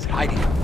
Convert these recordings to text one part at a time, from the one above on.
He's hiding.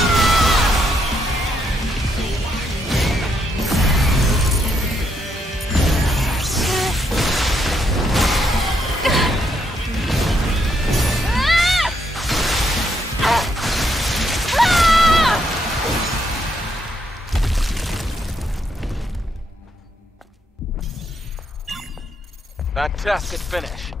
Fantastic finish.